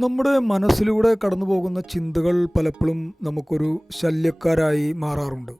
നമ്മുടെ മനസ്സിലൂടെ കടന്നു പോകുന്ന ചിന്തകൾ പലപ്പോഴും നമുക്കൊരു ശല്യക്കാരായി മാറാറുണ്ട്.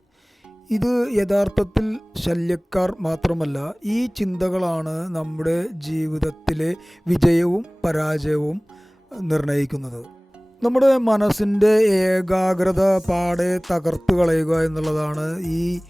ഇത് യഥാർത്ഥത്തിൽ ശല്യക്കാർ മാത്രമല്ല ഈ ചിന്തകളാണ് നമ്മുടെ ജീവിതത്തിലെ വിജയവും പരാജയവും നിർണയിക്കുന്നത് നമ്മുടെ മനസ്സിന്റെ ഏകാഗ്രത പാടെ തകർത്തു കളയുക എന്നുള്ളതാണ് ഈ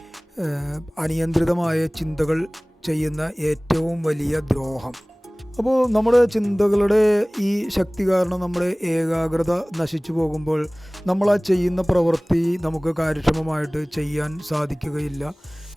അനിയന്ത്രിതമായ ചിന്തകൾ ചെയ്യുന്ന ഏറ്റവും വലിയ ദ്രോഹം. അപ്പോൾ നമ്മുടെ ചിന്തകളുടെ ഈ ശക്തി കാരണം നമ്മുടെ ഏകാഗ്രത നശിച്ചു പോകുമ്പോൾ നമ്മൾ ആ ചെയ്യുന്ന പ്രവൃത്തി നമുക്ക് കാര്യക്ഷമമായിട്ട് ചെയ്യാൻ സാധിക്കുകയില്ല.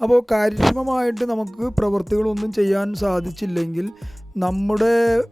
അപ്പോൾ കാര്യക്ഷമമായിട്ട് നമുക്ക് പ്രവൃത്തികളൊന്നും ചെയ്യാൻ സാധിച്ചില്ലെങ്കിൽ നമ്മുടെ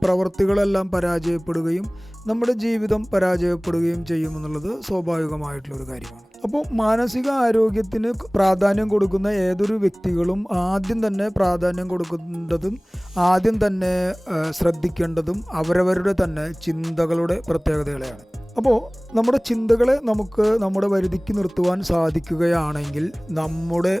പ്രവൃത്തികളെല്ലാം പരാജയപ്പെടുകയും നമ്മുടെ ജീവിതം പരാജയപ്പെടുകയും ചെയ്യുമെന്നുള്ളത് സ്വാഭാവികമായിട്ടുള്ളൊരു കാര്യമാണ്. അപ്പോൾ മാനസിക ആരോഗ്യത്തിന് പ്രാധാന്യം കൊടുക്കുന്ന ഏതൊരു വ്യക്തികളും ആദ്യം തന്നെ പ്രാധാന്യം കൊടുക്കേണ്ടതും ആദ്യം തന്നെ ശ്രദ്ധിക്കേണ്ടതും അവരവരുടെ തന്നെ ചിന്തകളുടെ പ്രത്യേകതകളെയാണ്. അപ്പോൾ നമ്മുടെ ചിന്തകളെ നമുക്ക് നമ്മുടെ വരുതിക്ക് നിർത്തുവാൻ സാധിക്കുകയാണെങ്കിൽ നമ്മുടെ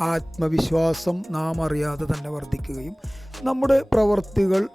ആത്മവിശ്വാസം നാം അറിയാതെ തന്നെ വർദ്ധിക്കുകയും നമ്മുടെ പ്രവർത്തികൾ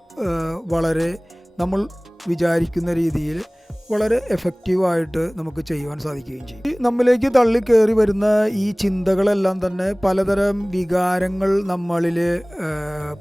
വളരെ നമ്മൾ വിചാരിക്കുന്ന രീതിയിൽ വളരെ എഫക്റ്റീവായിട്ട് നമുക്ക് ചെയ്യുവാൻ സാധിക്കുകയും ചെയ്യും. നമ്മിലേക്ക് തള്ളി കയറി വരുന്ന ഈ ചിന്തകളെല്ലാം തന്നെ പലതരം വികാരങ്ങൾ നമ്മളിൽ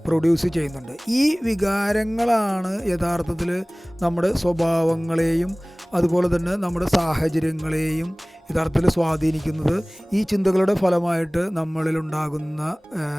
പ്രൊഡ്യൂസ് ചെയ്യുന്നുണ്ട്. ഈ വികാരങ്ങളാണ് യഥാർത്ഥത്തിൽ നമ്മുടെ സ്വഭാവങ്ങളെയും അതുപോലെ തന്നെ നമ്മുടെ സാഹചര്യങ്ങളെയും യഥാർത്ഥത്തിൽ സ്വാധീനിക്കുന്നത് ഈ ചിന്തകളുടെ ഫലമായിട്ട് നമ്മളിലുണ്ടാകുന്ന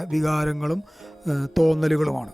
വികാരങ്ങളും തോന്നലുകളുമാണ്.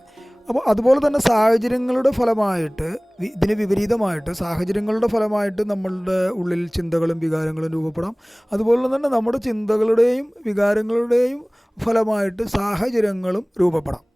അപ്പോൾ അതുപോലെ തന്നെ സാഹചര്യങ്ങളുടെ ഫലമായിട്ട് ഇതിന് വിപരീതമായിട്ട് സാഹചര്യങ്ങളുടെ ഫലമായിട്ട് നമ്മളുടെ ഉള്ളിൽ ചിന്തകളും വികാരങ്ങളും രൂപപ്പെടാം. അതുപോലെ തന്നെ നമ്മുടെ ചിന്തകളുടെയും വികാരങ്ങളുടെയും ഫലമായിട്ട് സാഹചര്യങ്ങളും രൂപപ്പെടാം.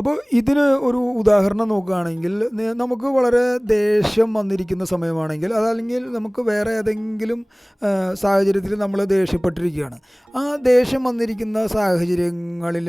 അപ്പോൾ ഇതിന് ഒരു ഉദാഹരണം നോക്കുകയാണെങ്കിൽ നമുക്ക് വളരെ ദേഷ്യം വന്നിരിക്കുന്ന സമയമാണെങ്കിൽ അതല്ലെങ്കിൽ നമുക്ക് വേറെ ഏതെങ്കിലും സാഹചര്യത്തിൽ നമ്മൾ ദേഷ്യപ്പെട്ടിരിക്കുകയാണ്. ആ ദേഷ്യം വന്നിരിക്കുന്ന സാഹചര്യങ്ങളിൽ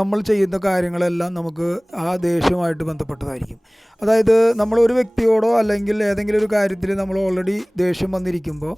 നമ്മൾ ചെയ്യുന്ന കാര്യങ്ങളെല്ലാം നമുക്ക് ആ ദേഷ്യമായിട്ട് ബന്ധപ്പെട്ടതായിരിക്കും. അതായത് നമ്മൾ ഒരു വ്യക്തിയോടോ അല്ലെങ്കിൽ ഏതെങ്കിലും ഒരു കാര്യത്തിൽ നമ്മൾ ഓൾറെഡി ദേഷ്യം വന്നിരിക്കുമ്പോൾ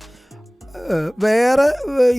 വേറെ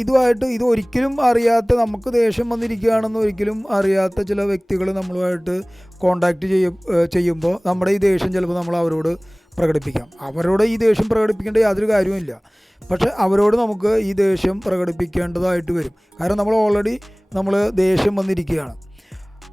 ഇതുമായിട്ട് ഇത് ഒരിക്കലും അറിയാത്ത നമുക്ക് ദേഷ്യം വന്നിരിക്കുകയാണെന്ന് ഒരിക്കലും അറിയാത്ത ചില വ്യക്തികൾ നമ്മളുമായിട്ട് കോണ്ടാക്ട് ചെയ്യ ചെയ്യുമ്പോൾ നമ്മുടെ ഈ ദേഷ്യം ചിലപ്പോൾ നമ്മൾ അവരോട് പ്രകടിപ്പിക്കാം. അവരോട് ഈ ദേഷ്യം പ്രകടിപ്പിക്കേണ്ട യാതൊരു കാര്യവുമില്ല പക്ഷെ അവരോട് നമുക്ക് ഈ ദേഷ്യം പ്രകടിപ്പിക്കേണ്ടതായിട്ട് വരും. കാരണം നമ്മൾ ഓൾറെഡി നമ്മൾ ദേഷ്യം വന്നിരിക്കുകയാണ്.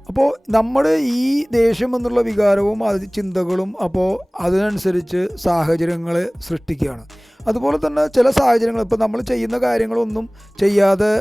അപ്പോൾ നമ്മുടെ ഈ ദേഷ്യം എന്നുള്ള വികാരവും അത് ചിന്തകളും അപ്പോൾ അതിനനുസരിച്ച് സാഹചര്യങ്ങളെ സൃഷ്ടിക്കുകയാണ്. അതുപോലെ തന്നെ ചില സാഹചര്യങ്ങൾ ഇപ്പോൾ നമ്മൾ ചെയ്യുന്ന കാര്യങ്ങളൊന്നും ചെയ്യാതെ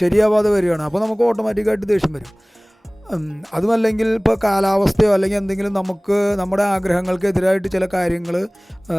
ശരിയാവാതെ വരികയാണ്. അപ്പോൾ നമുക്ക് ഓട്ടോമാറ്റിക്കായിട്ട് ദേഷ്യം വരും. അതുമല്ലെങ്കിൽ ഇപ്പോൾ കാലാവസ്ഥയോ അല്ലെങ്കിൽ എന്തെങ്കിലും നമുക്ക് നമ്മുടെ ആഗ്രഹങ്ങൾക്ക് എതിരായിട്ട് ചില കാര്യങ്ങൾ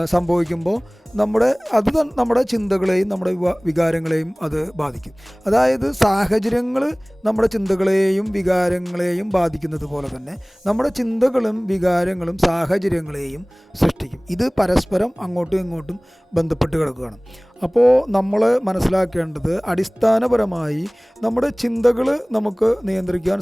സംഭവിക്കുമ്പോൾ നമ്മുടെ അത് നമ്മുടെ ചിന്തകളെയും നമ്മുടെ വികാരങ്ങളെയും അത് ബാധിക്കും. അതായത് സാഹചര്യങ്ങൾ നമ്മുടെ ചിന്തകളെയും വികാരങ്ങളെയും ബാധിക്കുന്നത് പോലെ തന്നെ നമ്മുടെ ചിന്തകളും വികാരങ്ങളും സാഹചര്യങ്ങളെയും സൃഷ്ടിക്കും. ഇത് പരസ്പരം അങ്ങോട്ടും ഇങ്ങോട്ടും ബന്ധപ്പെട്ട് കിടക്കുകയാണ്. അപ്പോൾ നമ്മൾ മനസ്സിലാക്കേണ്ടത് അടിസ്ഥാനപരമായി നമ്മുടെ ചിന്തകൾ നമുക്ക് നിയന്ത്രിക്കാൻ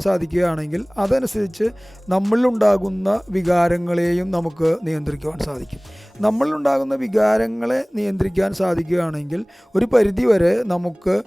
സാധിക്കുകയാണെങ്കിൽ അതനുസരിച്ച് നമ്മളിലുണ്ടാകുന്ന വികാരങ്ങളെയും നമുക്ക് നിയന്ത്രിക്കുവാൻ സാധിക്കും. നമ്മളിലുണ്ടാകുന്ന വികാരങ്ങളെ നിയന്ത്രിക്കാൻ സാധിക്കുകയാണെങ്കിൽ ഒരു പരിധിവരെ നമുക്ക്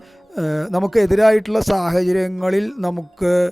നമുക്കെതിരായിട്ടുള്ള സാഹചര്യങ്ങളിൽ നമുക്ക്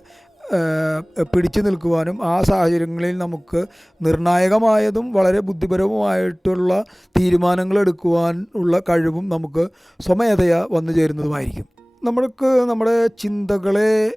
പിടിച്ചു നിൽക്കുവാനും ആ സാഹചര്യങ്ങളിൽ നമുക്ക് നിർണായകമായതും വളരെ ബുദ്ധിപരവുമായിട്ടുള്ള തീരുമാനങ്ങൾ എടുക്കുവാൻ ഉള്ള കഴിവും നമുക്ക് സ്വമേധയാ വന്നു ചേരുന്നതുമായിരിക്കും. നമ്മൾക്ക് നമ്മുടെ ചിന്തകളെ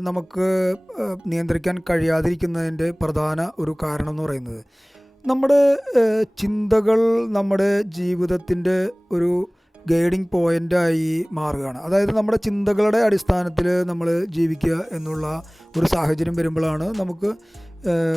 നമുക്ക് നിയന്ത്രിക്കാൻ കഴിയാതിരിക്കുന്നതിന്റെ പ്രധാന ഒരു കാരണം എന്ന് പറയുന്നത് നമ്മുടെ ചിന്തകൾ നമ്മുടെ ജീവിതത്തിന്റെ ഒരു ഗൈഡിങ് പോയിന്റായി മാറുകയാണ്. അതായത് നമ്മുടെ ചിന്തകളുടെ അടിസ്ഥാനത്തിൽ നമ്മൾ ജീവിക്കുക എന്നുള്ള ഒരു സാഹചര്യം വരുമ്പോഴാണ് നമുക്ക്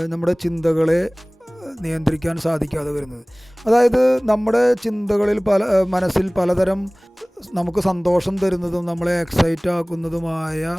നമ്മുടെ ചിന്തകളെ നിയന്ത്രിക്കാൻ സാധിക്കാതെ വരുന്നത്. അതായത് നമ്മുടെ ചിന്തകളിൽ പല മനസ്സിൽ പലതരം നമുക്ക് സന്തോഷം തരുന്നതും നമ്മളെ എക്സൈറ്റ് ആക്കുന്നതുമായ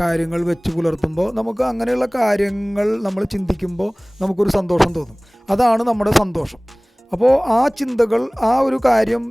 കാര്യങ്ങൾ വെച്ച് പുലർത്തുമ്പോൾ നമുക്ക് അങ്ങനെയുള്ള കാര്യങ്ങൾ നമ്മൾ ചിന്തിക്കുമ്പോൾ നമുക്കൊരു സന്തോഷം തോന്നും. അതാണ് നമ്മുടെ സന്തോഷം. അപ്പോൾ ആ ചിന്തകൾ ആ ഒരു കാര്യം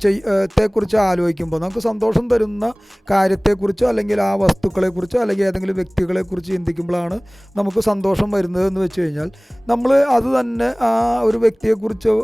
ചെയ്യത്തെക്കുറിച്ച് ത്തെക്കുറിച്ച് ആലോചിക്കുമ്പോൾ നമുക്ക് സന്തോഷം തരുന്ന കാര്യത്തെക്കുറിച്ചോ അല്ലെങ്കിൽ ആ വസ്തുക്കളെക്കുറിച്ചോ അല്ലെങ്കിൽ ഏതെങ്കിലും വ്യക്തികളെക്കുറിച്ച് ചിന്തിക്കുമ്പോഴാണ് നമുക്ക് സന്തോഷം വരുന്നത് എന്ന് വെച്ച് കഴിഞ്ഞാൽ നമ്മൾ അത് തന്നെ ആ ഒരു വ്യക്തിയെക്കുറിച്ചോ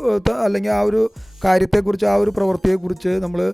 അല്ലെങ്കിൽ ആ ഒരു കാര്യത്തെക്കുറിച്ച് ആ ഒരു പ്രവൃത്തിയെക്കുറിച്ച് നമ്മൾ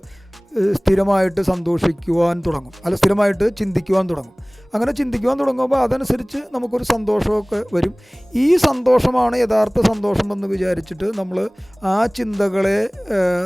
സ്ഥിരമായിട്ട് സന്തോഷിക്കുവാൻ തുടങ്ങും. അല്ല സ്ഥിരമായിട്ട് ചിന്തിക്കുവാൻ തുടങ്ങും. അങ്ങനെ ചിന്തിക്കുവാൻ തുടങ്ങുമ്പോൾ അതനുസരിച്ച് നമുക്കൊരു സന്തോഷമൊക്കെ വരും. ഈ സന്തോഷമാണ് യഥാർത്ഥ സന്തോഷം എന്ന് വിചാരിച്ചിട്ട് നമ്മൾ ആ ചിന്തകളെ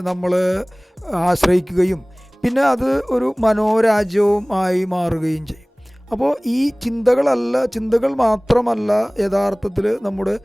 നമ്മൾ ആശ്രയിക്കുകയും പിന്നെ അത് ഒരു മനോരാജ്യവുമായി മാറുകയും ചെയ്യും. അപ്പോൾ ഈ ചിന്തകളല്ല ചിന്തകൾ മാത്രമല്ല യഥാർത്ഥത്തിൽ നമ്മുടെ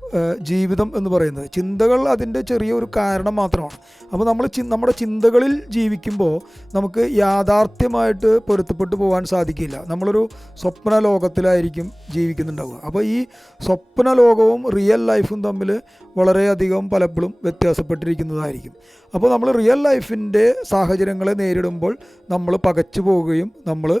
ജീവിതം എന്ന് പറയുന്നത്. ചിന്തകൾ അതിന്റെ ചെറിയൊരു കാരണം മാത്രമാണ്. അപ്പോൾ നമ്മൾ നമ്മുടെ ചിന്തകളിൽ ജീവിക്കുമ്പോൾ നമുക്ക് യാഥാർത്ഥ്യമായിട്ട് പൊരുത്തപ്പെട്ടു പോകാൻ സാധിക്കില്ല. നമ്മളൊരു സ്വപ്ന ലോകത്തിലായിരിക്കും ജീവിക്കുന്നുണ്ടാവുക. അപ്പോൾ ഈ സ്വപ്ന ലോകവും റിയൽ ലൈഫും തമ്മിൽ വളരെയധികം പലപ്പോഴും വ്യത്യാസപ്പെട്ടിരിക്കുന്നതായിരിക്കും. അപ്പോൾ നമ്മൾ റിയൽ ലൈഫിന്റെ സാഹചര്യങ്ങളെ നേരിടുമ്പോൾ നമ്മൾ പകച്ചു പോവുകയും നമ്മൾ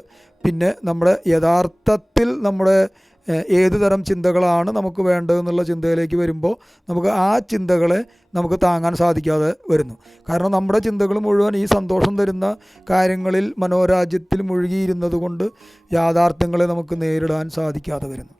പിന്നെ നമ്മുടെ യഥാർത്ഥത്തിൽ നമ്മുടെ ഏത് തരം ചിന്തകളാണ് നമുക്ക് വേണ്ടതെന്നുള്ള ചിന്തയിലേക്ക് വരുമ്പോൾ നമുക്ക് ആ ചിന്തകളെ നമുക്ക് താങ്ങാൻ സാധിക്കാതെ വരുന്നു. കാരണം നമ്മുടെ ചിന്തകൾ മുഴുവൻ ഈ സന്തോഷം തരുന്ന കാര്യങ്ങളിൽ മനോരാജ്യത്തിൽ മുഴുകിയിരുന്നത് കൊണ്ട് യാഥാർത്ഥ്യങ്ങളെ നമുക്ക് നേരിടാൻ സാധിക്കാതെ വരുന്നു.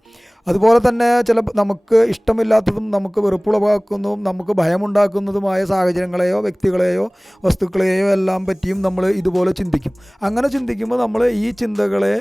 അതുപോലെ തന്നെ ചില നമുക്ക് ഇഷ്ടമില്ലാത്തതും നമുക്ക് വെറുപ്പുളവാക്കുന്നതും നമുക്ക് ഭയമുണ്ടാക്കുന്നതുമായ സാഹചര്യങ്ങളെയോ വ്യക്തികളെയോ വസ്തുക്കളെയോ എല്ലാം പറ്റിയും നമ്മൾ ഇതുപോലെ ചിന്തിക്കും. അങ്ങനെ ചിന്തിക്കുമ്പോൾ നമ്മൾ ഈ ചിന്തകളെ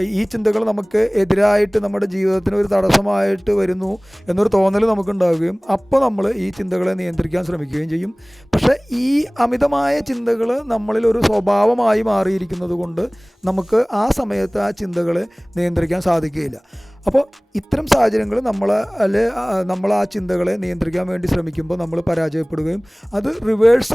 ഈ ചിന്തകൾ നമുക്ക് എതിരായിട്ട് നമ്മുടെ ജീവിതത്തിന് ഒരു തടസ്സമായിട്ട് വരുന്നു എന്നൊരു തോന്നൽ നമുക്കുണ്ടാവുകയും അപ്പോൾ നമ്മൾ ഈ ചിന്തകളെ നിയന്ത്രിക്കാൻ ശ്രമിക്കുകയും ചെയ്യും. പക്ഷേ ഈ അമിതമായ ചിന്തകൾ നമ്മളിൽ ഒരു സ്വഭാവമായി മാറിയിരിക്കുന്നത് കൊണ്ട് നമുക്ക് ആ സമയത്ത് ആ ചിന്തകളെ നിയന്ത്രിക്കാൻ സാധിക്കുകയില്ല. അപ്പോൾ ഇത്തരം സാഹചര്യങ്ങൾ നമ്മൾ അല്ലെ നമ്മൾ ആ ചിന്തകളെ നിയന്ത്രിക്കാൻ വേണ്ടി ശ്രമിക്കുമ്പോൾ നമ്മൾ പരാജയപ്പെടുകയും അത് റിവേഴ്സ്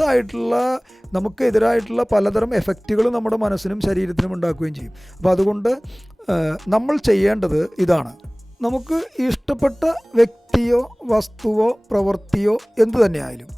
ആയിട്ടുള്ള നമുക്കെതിരായിട്ടുള്ള പലതരം എഫക്റ്റുകൾ നമ്മുടെ മനസ്സിനും ശരീരത്തിനും ഉണ്ടാക്കുകയും ചെയ്യും. അപ്പോൾ അതുകൊണ്ട് നമ്മൾ ചെയ്യേണ്ടത് ഇതാണ്. നമുക്ക് ഇഷ്ടപ്പെട്ട വ്യക്തിയോ വസ്തുവോ പ്രവൃത്തിയോ എന്തു തന്നെയായാലും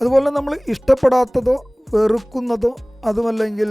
അതുപോലെ നമ്മൾ ഇഷ്ടപ്പെടാത്തതോ വെറുക്കുന്നതോ അതുമല്ലെങ്കിൽ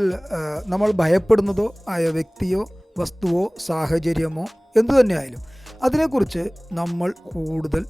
നമ്മൾ ഭയപ്പെടുന്നതോ ആയ വ്യക്തിയോ വസ്തുവോ സാഹചര്യമോ എന്തു തന്നെയായാലും അതിനെക്കുറിച്ച് നമ്മൾ കൂടുതൽ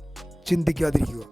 ചിന്തിക്കാതിരിക്കുക.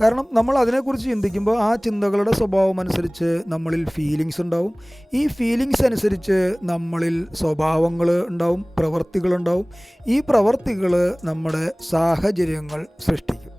കാരണം നമ്മൾ അതിനെക്കുറിച്ച് ചിന്തിക്കുമ്പോൾ ആ ചിന്തകളുടെ സ്വഭാവം അനുസരിച്ച് നമ്മളിൽ ഫീലിങ്സ് ഉണ്ടാവും. ഈ ഫീലിങ്സ് അനുസരിച്ച് നമ്മളിൽ സ്വഭാവങ്ങൾ ഉണ്ടാവും പ്രവർത്തികളുണ്ടാവും ഈ പ്രവർത്തികൾ നമ്മുടെ സാഹചര്യങ്ങൾ സൃഷ്ടിക്കും.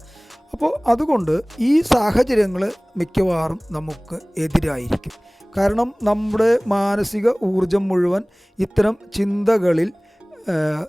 അപ്പോൾ അതുകൊണ്ട് ഈ സാഹചര്യങ്ങൾ മിക്കവാറും നമുക്ക് എതിരായിരിക്കും. കാരണം നമ്മുടെ മാനസിക ഊർജം മുഴുവൻ ഇത്തരം ചിന്തകളിൽ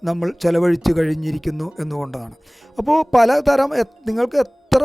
നമ്മൾ ചെലവഴിച്ചു കഴിഞ്ഞിരിക്കുന്നു എന്നുകൊണ്ടാണ്. അപ്പോൾ പലതരം നിങ്ങൾക്ക് എത്ര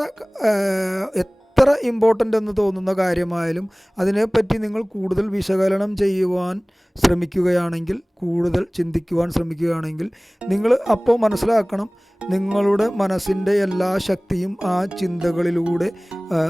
എത്ര ഇമ്പോർട്ടന്റ് എന്ന് തോന്നുന്ന കാര്യമായാലും അതിനെപ്പറ്റി നിങ്ങൾ കൂടുതൽ വിശകലനം ചെയ്യുവാൻ ശ്രമിക്കുകയാണെങ്കിൽ കൂടുതൽ ചിന്തിക്കുവാൻ ശ്രമിക്കുകയാണെങ്കിൽ നിങ്ങൾ അപ്പോൾ മനസ്സിലാക്കണം നിങ്ങളുടെ മനസ്സിന്റെ എല്ലാ ശക്തിയും ആ ചിന്തകളിലൂടെ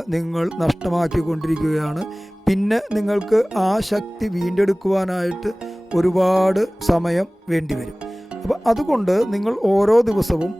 നിങ്ങൾ നഷ്ടമാക്കിക്കൊണ്ടിരിക്കുകയാണ്. പിന്നെ നിങ്ങൾക്ക് ആ ശക്തി വീണ്ടെടുക്കുവാനായിട്ട് ഒരുപാട് സമയം വേണ്ടിവരും അപ്പോൾ അതുകൊണ്ട് നിങ്ങൾ ഓരോ ദിവസവും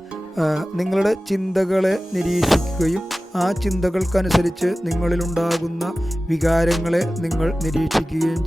നിങ്ങളുടെ ചിന്തകളെ നിരീക്ഷിക്കുകയും ആ ചിന്തകൾക്കനുസരിച്ച് നിങ്ങളിലുണ്ടാകുന്ന വികാരങ്ങളെ നിങ്ങൾ നിരീക്ഷിക്കുകയും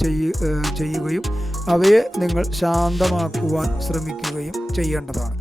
ചെയ്യുകയും അവയെ നിങ്ങൾ ശാന്തമാക്കുവാൻ ശ്രമിക്കുകയും ചെയ്യേണ്ടതാണ്.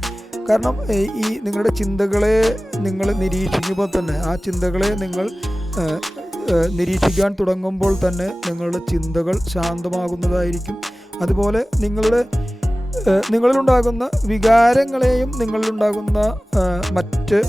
കാരണം ഈ നിങ്ങളുടെ ചിന്തകളെ നിങ്ങൾ നിരീക്ഷിക്കുമ്പോൾ തന്നെ ആ ചിന്തകളെ നിങ്ങൾ നിരീക്ഷിക്കാൻ തുടങ്ങുമ്പോൾ തന്നെ നിങ്ങളുടെ ചിന്തകൾ ശാന്തമാകുന്നതായിരിക്കും. അതുപോലെ നിങ്ങളുടെ നിങ്ങളിലുണ്ടാകുന്ന വികാരങ്ങളെയും നിങ്ങളിലുണ്ടാകുന്ന മറ്റ്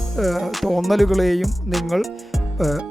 തോന്നലുകളെയും നിങ്ങൾ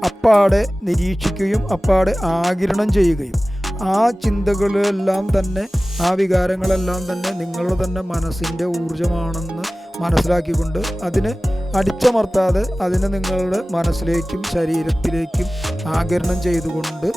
അപ്പാടെ നിരീക്ഷിക്കുകയും അപ്പാടെ ആകിരണം ചെയ്യുകയും ആ ചിന്തകളെല്ലാം തന്നെ ആ വികാരങ്ങളെല്ലാം തന്നെ നിങ്ങളുടെ തന്നെ മനസ്സിന്റെ ഊർജമാണെന്ന് മനസ്സിലാക്കിക്കൊണ്ട് അതിനെ അടിച്ചമർത്താതെ അതിനെ നിങ്ങളുടെ മനസ്സിലേക്കും ശരീരത്തിലേക്കും ആകിരണം ചെയ്തുകൊണ്ട്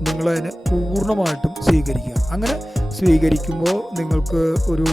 നിങ്ങളതിനെ പൂർണമായിട്ടും സ്വീകരിക്കുക. അങ്ങനെ സ്വീകരിക്കുമ്പോൾ നിങ്ങൾക്ക് ഒരു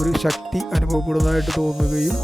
ഒരു ശക്തി അനുഭവപ്പെടുന്നതായിട്ട് തോന്നുകയും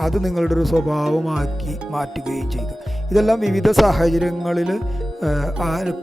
അത് നിങ്ങളുടെ ഒരു സ്വഭാവമാക്കി മാറ്റുകയും ചെയ്യുക. ഇതെല്ലാം വിവിധ സാഹചര്യങ്ങളിൽ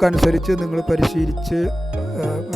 അനുസരിച്ച് നിങ്ങൾ പരിശീലിച്ച്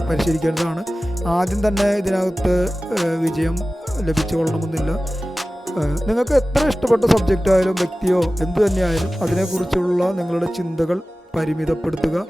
പരിശീലിക്കേണ്ടതാണ്. ആദ്യം തന്നെ ഇതിനകത്ത് വിജയം ലഭിച്ചു കൊള്ളണമെന്നില്ല നിങ്ങൾക്ക് എത്ര ഇഷ്ടപ്പെട്ട സബ്ജക്റ്റ് ആയാലും വ്യക്തിയോ എന്തു തന്നെയായാലും അതിനെക്കുറിച്ചുള്ള നിങ്ങളുടെ ചിന്തകൾ പരിമിതപ്പെടുത്തുക.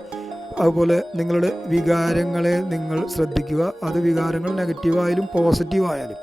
അതുപോലെ നിങ്ങളുടെ വികാരങ്ങളെ നിങ്ങൾ ശ്രദ്ധിക്കുക. അത് വികാരങ്ങൾ നെഗറ്റീവായാലും പോസിറ്റീവായാലും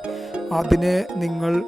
അതിനെ നിങ്ങൾ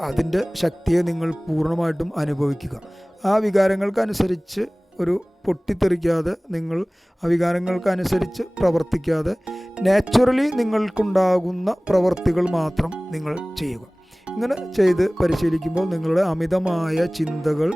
അതിന്റെ ശക്തിയെ നിങ്ങൾ പൂർണമായിട്ടും അനുഭവിക്കുക. ആ വികാരങ്ങൾക്കനുസരിച്ച് ഒരു പൊട്ടിത്തെറിക്കാതെ നിങ്ങൾ ആ വികാരങ്ങൾക്കനുസരിച്ച് പ്രവർത്തിക്കാതെ നാച്ചുറലി നിങ്ങൾക്കുണ്ടാകുന്ന പ്രവർത്തികൾ മാത്രം നിങ്ങൾ ചെയ്യുക. ഇങ്ങനെ ചെയ്ത് പരിശീലിക്കുമ്പോൾ നിങ്ങളുടെ അമിതമായ ചിന്തകൾ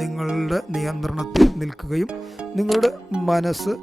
നിങ്ങളുടെ നിയന്ത്രണത്തിൽ നിൽക്കുകയും നിങ്ങളുടെ മനസ്സ്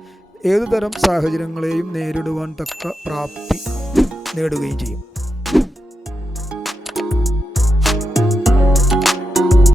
ഏതുതരം സാഹചര്യങ്ങളെയും നേരിടുവാൻ തക്ക പ്രാപ്തി നേടുകയും ചെയ്യും.